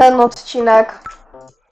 ten odcinek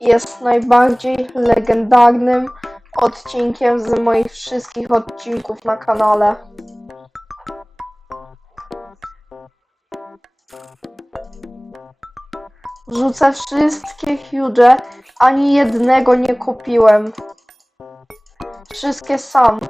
jest najbardziej legendarnym odcinkiem z moich wszystkich odcinków na kanale. Rzucę wszystkie huge, ani jednego nie kupiłem. Wszystkie sam.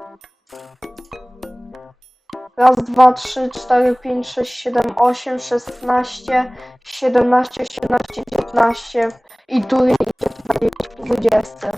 Raz, dwa, trzy, cztery, pięć, sześć, siedem, osiem, szesnaście, siedemnaście, osiemnaście, dziewiętnaście i tu idzie dwudziesty.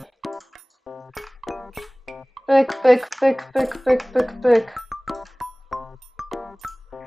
Pyk, pyk, pyk, pyk, pyk, pyk, pyk.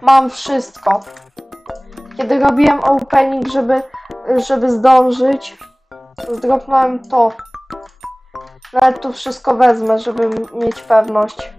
Mam wszystko. Kiedy robiłem opening, żeby, żeby zdążyć, zdropnąłem to. Nawet tu wszystko wezmę, żeby mieć pewność.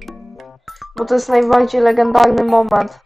Bo to jest najbardziej legendarny moment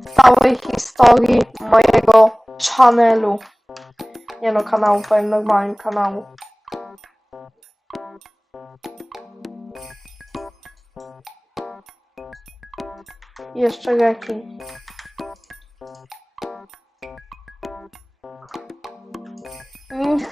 w całej historii mojego channelu. Nie no, kanału, powiem normalnie kanału. Jeszcze rekin.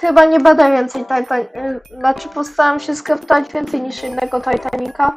Chyba nie będę więcej Titan... y, Znaczy postaram się skraftować więcej niż jednego Titanica,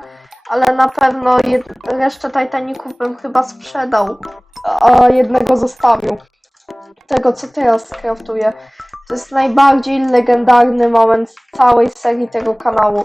ale na pewno resztę Titaników bym chyba sprzedał, a jednego zostawił. Tego co teraz skraftuję. To jest najbardziej legendarny moment całej serii tego kanału.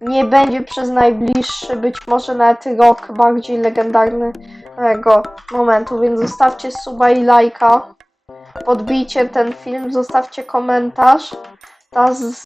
Nie będzie przez najbliższy, być może nawet rok bardziej legendarnego momentu, więc zostawcie suba i lajka podbijcie ten film, zostawcie komentarz ta z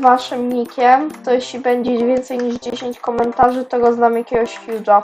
waszym nickiem. To jeśli będzie więcej niż 10 komentarzy, to rozdam jakiegoś huge'a.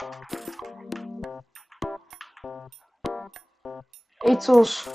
I cóż.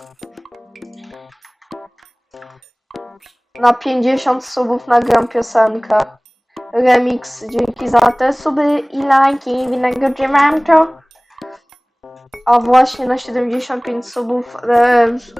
Na 50 subów nagram piosenkę. Remix, dzięki za te suby i lajki, wynagrodzimy to. A właśnie na 75 subów e,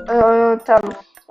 e, ten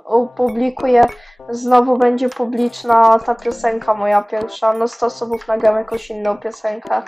opublikuję. Znowu będzie publiczna ta piosenka moja pierwsza. No 100 subów nagram jakąś inną piosenkę.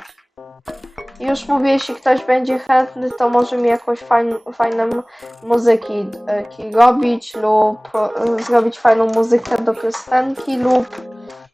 Już mówię, jeśli ktoś będzie chętny, to może mi jakąś fajn, fajne m- muzyki e, robić lub e, zrobić fajną muzykę do piosenki lub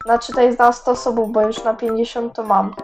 znaczy to jest na 100 subów, bo już na 50 to mam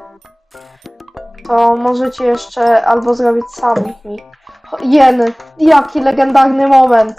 to możecie jeszcze albo zrobić sami mi. O, Jeny, jaki legendarny moment.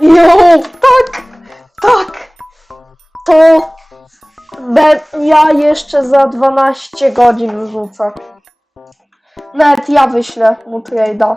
Jo, tak, tak. To be, ja jeszcze za 12 godzin wrzucę. Nawet ja wyślę mu trade'a.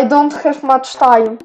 I don't have much time.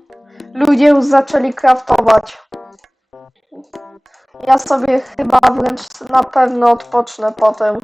Ludzie już zaczęli craftować. Ja sobie chyba wręcz na pewno odpocznę potem.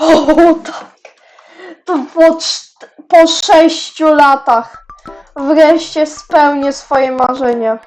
O tak! To po, po sześciu latach wreszcie spełnię swoje marzenie.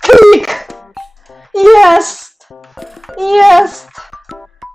Klik! Jest! Jest!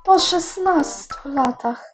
Po 16 latach.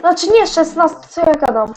Znaczy nie 16, co ja gadam.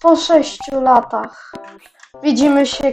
Po 6 latach. Widzimy się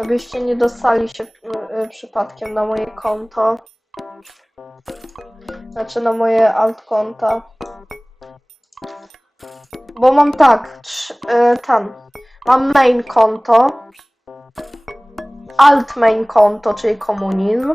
Abyście nie dostali się y, przypadkiem na moje konto. Znaczy na moje alt konta. Bo mam tak, y, ten. Mam main konto. Alt main konto, czyli komunizm.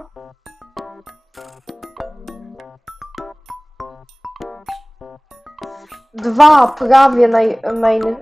Dwa prawie naj, main y,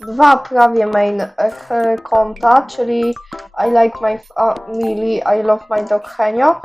dwa prawie main e, konta, czyli I like my family, I love my dog Henio.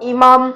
I mam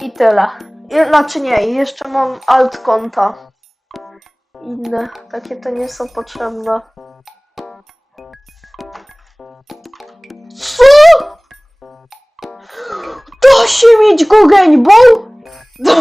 i tyle. I, znaczy nie, jeszcze mam alt konta. Inne, takie to nie są potrzebne. Się mieć Rainbow? No,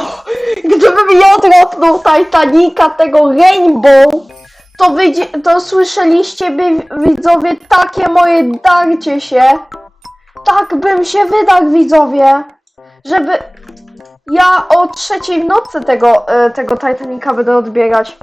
gdybym ja dropnął Titanica tego Rainbow, to, widzi, to słyszeliście by widzowie takie moje darcie się. Tak bym się wydarł widzowie, żeby ja o trzeciej nocy tego, e, tego Titanica będę odbierać.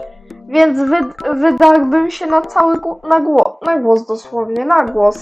Więc wy, wydarłbym się na cały na, gło, na głos dosłownie, na głos.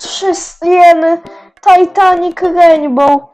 Trzy jeny. Titanic Rainbow.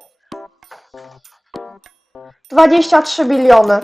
23 biliony.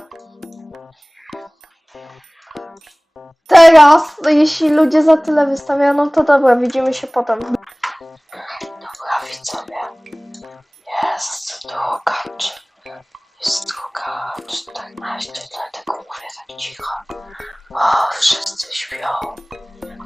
Teraz, no jeśli ludzie za tyle wystawiają, no to dobra, widzimy się potem. Dobra, widzowie. Jest druga, jest druga 14, dlatego mówię tak cicho. O, wszyscy śpią.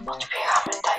Odbieramy Titanica.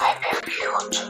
Najpierw już.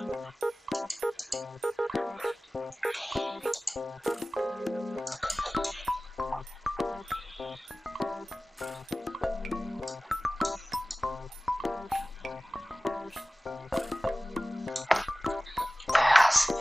Teraz.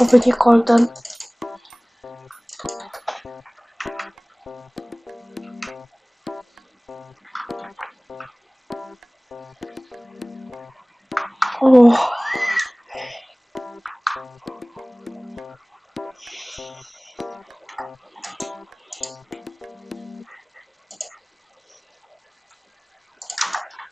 Oby nie Golden. O.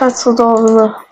他吃多了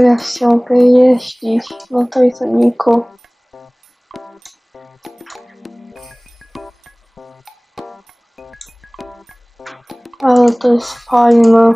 Teraz chciałbym jeździć na Titanicu. Ale to jest fajne.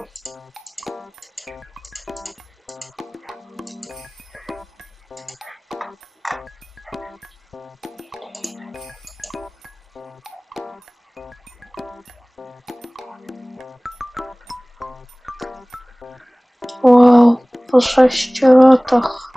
Po sześciu latach.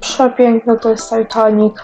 Przepiękny to jest Titanic.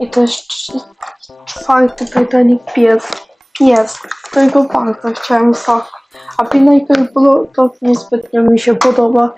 I to jest cz- czwarty Titanic pies. Pies, którego bardzo chciałem sam. A Pinnacle Blue to niezbytnio mi się podoba.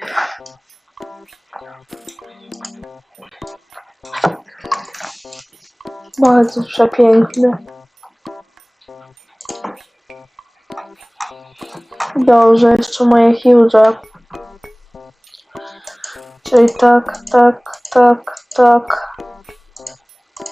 Bardzo przepiękny. Dobrze, jeszcze moje huge. Czyli tak, tak, tak, tak.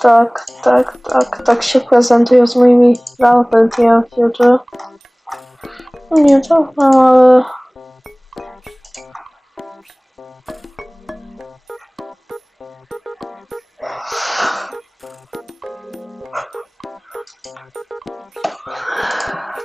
Tak, tak, tak, tak się prezentują z moimi Galventian Future. No nie to, ale...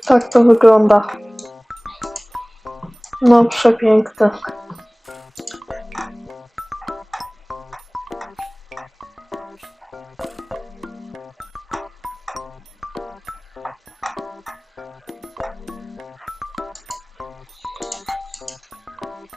Tak to wygląda. No, przepiękne.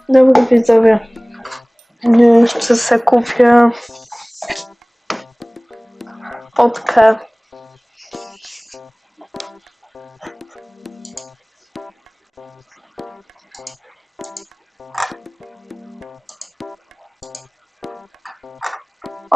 Dobra widzowie. Jeszcze se kupię potkę.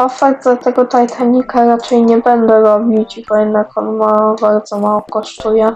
Ofertę tego Titanica raczej nie będę robić, bo jednak on ma bardzo mało kosztuje.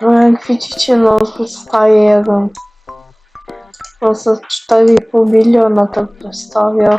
No jak widzicie, no zostaje jeden. No za 4,5 miliona to wystawia.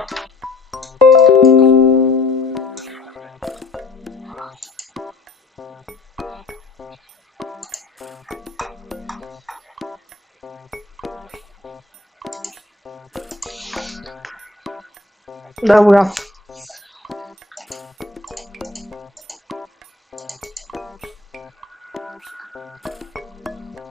Dobra.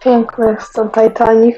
Piękny jest ten Titanic.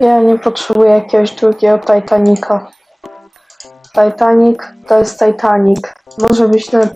Ja nie potrzebuję jakiegoś drugiego Titanica. Titanic to jest Titanic. Może być naj,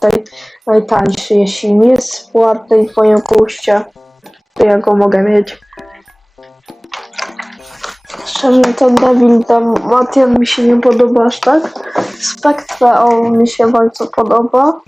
najtańszy. Jeśli nie jest ładny w moim guście, to ja go mogę mieć. Szczerze, ten Devil Matian mi się nie podoba aż tak. Spectre on mi się bardzo podoba.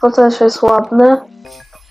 To też jest ładny.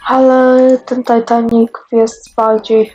Ale ten Titanic jest bardziej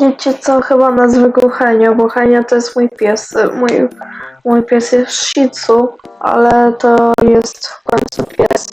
Wiecie co, chyba nazwę go Henio, bo Henio to jest mój pies. Mój, mój pies jest Shih ale to jest w końcu pies.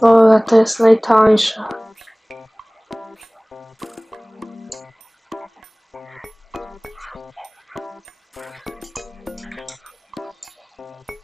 Dobra, to jest najtańsze. Thank you.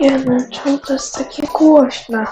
Jeden, czemu to jest takie głośne?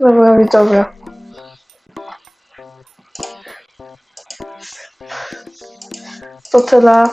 Dobra, widzowie. To tyle.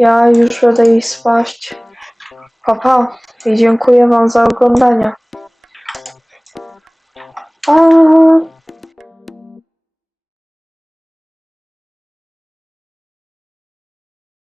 Ja już będę iść spaść. Papa i dziękuję wam za oglądanie. Pa!